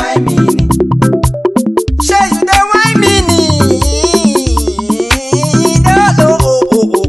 I mean it.